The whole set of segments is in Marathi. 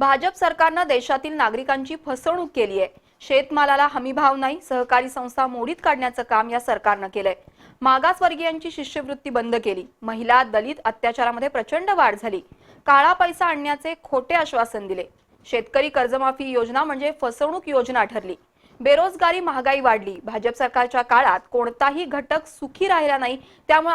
भाजप सरकारनं देशातील नागरिकांची फसवणूक केली आहे. शेतमालाला हमीभाव नाही सहकारी संस्था मोडीत काढण्याचं काम या सरकारनं केलंय. मागासवर्गीयांची शिष्यवृत्ती बंद केली. महिला दलित अत्याचारामध्ये प्रचंड वाढ झाली. काळा पैसा आणण्याचे खोटे आश्वासन दिले. शेतकरी कर्जमाफी योजना म्हणजे फसवणूक योजना ठरली. बेरोजगारी महागाई वाढली. भाजप सरकारच्या काळात कोणताही घटक सुखी राहिला नाही. त्यामुळे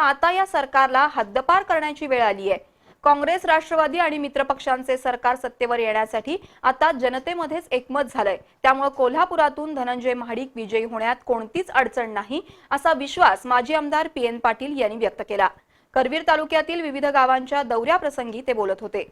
आता या सरकारला हद्दपार करण्याची वेळ आली आहे. काँग्रेस राष्ट्रवादी आणि मित्रपक्षांचे सरकार सत्तेवर येण्यासाठी आता जनतेमध्येच एकमत झालंय. त्यामुळे कोल्हापुरातून धनंजय महाडिक विजयी होण्यात कोणतीच अडचण नाही असा विश्वास माजी आमदार पी एन पाटील यांनी व्यक्त केला. करवीर तालुक्यातील विविध गावांच्या दौऱ्याप्रसंगी ते बोलत होते.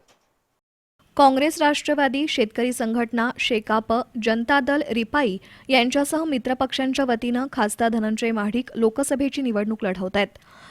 काँग्रेस राष्ट्रवादी शेतकरी संघटना शेकाप जनता दल रिपाई यांच्यासह मित्रपक्षांच्या वतीनं खासदार धनंजय महाडिक लोकसभेची निवडणूक लढवत आहेत.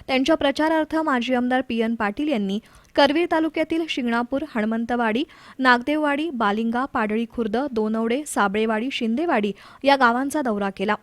त्यांच्या प्रचारार्थ माजी आमदार पी एन पाटील यांनी करवीर तालुक्यातील शिंगणापूर हणमंतवाडी नागदेववाडी बालिंगा पाडळी खुर्द दोनवडे साबळेवाडी शिंदेवाडी या गावांचा दौरा केला.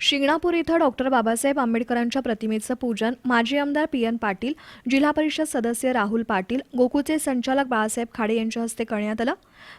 शिंगणापूर इथं डॉक्टर बाबासाहेब आंबेडकरांच्या प्रतिमेचं पूजन माजी आमदार पी एन पाटील जिल्हा परिषद सदस्य राहुल पाटील गोकुळचे संचालक बाळासाहेब खाडे यांच्या हस्ते करण्यात आलं.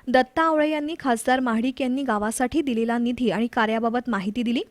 दत्ता आवळे यांनी खासदार महाडिक यांनी गावासाठी दिलेला निधी आणि कार्याबाबत माहिती दिली.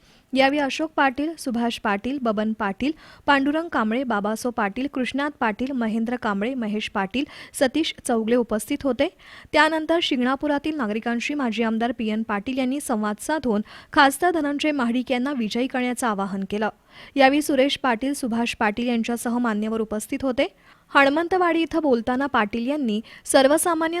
यावेळी अशोक पाटील सुभाष पाटील बबन पाटील पांडुरंग कांबळे बाबासो पाटील कृष्णात पाटील महेंद्र कांबळे महेश पाटील सतीश चौगले उपस्थित होते. त्यानंतर शिंगणापुरातील नागरिकांशी माजी आमदार पी एन पाटील यांनी संवाद साधून खासदार धनंजय महाडिक यांना विजयी करण्याचं आवाहन केलं. यावेळी सुरेश पाटील सुभाष पाटील यांच्यासह मान्यवर उपस्थित होते. हणमंतवाडी इथं बोलताना पाटील यांनी सर्वसामान्य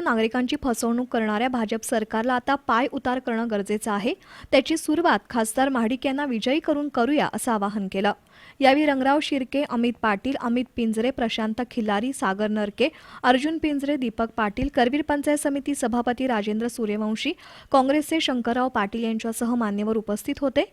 नागरिकांची फसवणूक करणाऱ्या भाजप सरकारला आता पाय उतार करणं गरजेचं आहे. त्याची सुरुवात खासदार महाडिक यांना विजयी करून करूया असं आवाहन केलं. यावेळी रंगराव शिर्के अमित पाटील अमित पिंजरे प्रशांत खिल्लारी सागर नरके अर्जुन पिंजरे दीपक पाटील करवीर पंचायत समिती सभापती राजेंद्र सूर्यवंशी काँग्रेसचे शंकरराव पाटील यांच्यासह मान्यवर उपस्थित होते.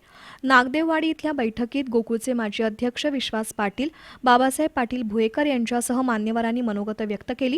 नागदेववाडी इथल्या बैठकीत गोकुळचे माजी अध्यक्ष विश्वास पाटील बाबासाहेब पाटील भुयेकर यांच्यासह मान्यवरांनी मनोगत व्यक्त केली.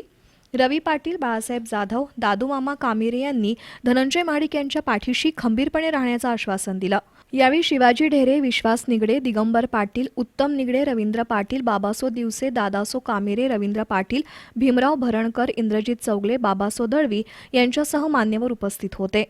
रवी पाटील बाळासाहेब जाधव दादूमामा कामिरे यांनी धनंजय माडिक यांच्या पाठीशी खंबीरपणे राहण्याचं आश्वासन दिलं. यावेळी शिवाजी ढेरे विश्वास निगडे दिगंबर पाटील उत्तम निगडे रवींद्र पाटील बाबासो दिवसे दादासो कामेरे रवींद्र पाटील भीमराव भरणकर इंद्रजित चौगले बाबासो दळवी यांच्यासह मान्यवर उपस्थित होते.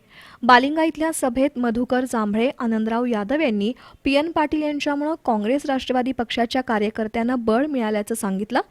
बालिंगा इथल्या सभेत मधुकर जांभळे आनंदराव यादव यांनी पी एन पाटील यांच्यामुळे काँग्रेस राष्ट्रवादी पक्षाच्या कार्यकर्त्यांना बळ मिळाल्याचं सांगितलं.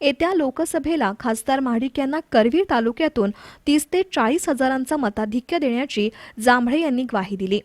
येत्या लोकसभेला खासदार महाडिक यांना करवीर तालुक्यातून तीस ते चाळीस हजारांचा मताधिक्य देण्याची जांभळे यांनी ग्वाही दिली.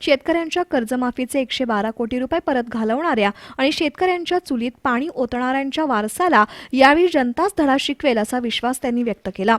शेतकऱ्यांच्या कर्जमाफीचे एकशे बारा कोटी रुपये परत घालवणाऱ्या आणि शेतकऱ्यांच्या चुलीत पाणी ओतणाऱ्यांच्या वारसाला यावेळी जनताच धडा शिकवेल असा विश्वास त्यांनी व्यक्त केला.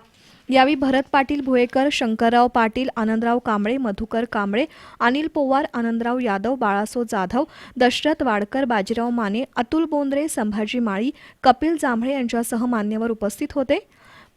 यावेळी भरत पाटील भुयेकर शंकरराव पाटील आनंदराव कांबळे मधुकर कांबळे अनिल पोवार आनंदराव यादव बाळासो जाधव दशरथ वाडकर बाजीराव माने अतुल बोंद्रे संभाजी माळी कपिल जांभळे यांच्यासह मान्यवर उपस्थित होते.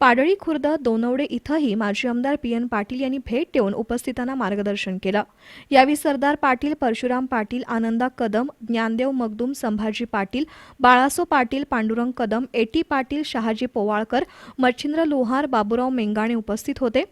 पाडळी खुर्द दोनवडे इथंही माजी आमदार पी एन पाटील यांनी भेट देऊन उपस्थितांना मार्गदर्शन केलं. यावेळी सरदार पाटील परशुराम पाटील आनंदा कदम ज्ञानदेव मगदूम संभाजी पाटील बाळासो पाटील पांडुरंग कदम एटी पाटील शहाजी पोवाळकर मच्छिंद्र लोहार बाबुराव मेंगाणे उपस्थित होते.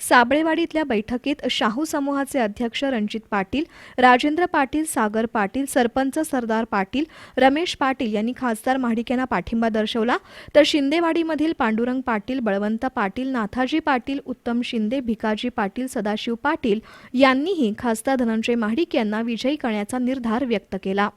साबळेवाडीतल्या बैठकीत शाहू समूहाचे अध्यक्ष रणजित पाटील राजेंद्र पाटील सागर पाटील सरपंच सरदार पाटील रमेश पाटील यांनी खासदार महाडिक यांना पाठिंबा दर्शवला. तर शिंदेवाडीमधील पांडुरंग पाटील बळवंत पाटील नाथाजी पाटील उत्तम शिंदे भिकाजी पाटील सदाशिव पाटील यांनीही खासदार धनंजय महाडिक यांना विजयी करण्याचा निर्धार व्यक्त केला.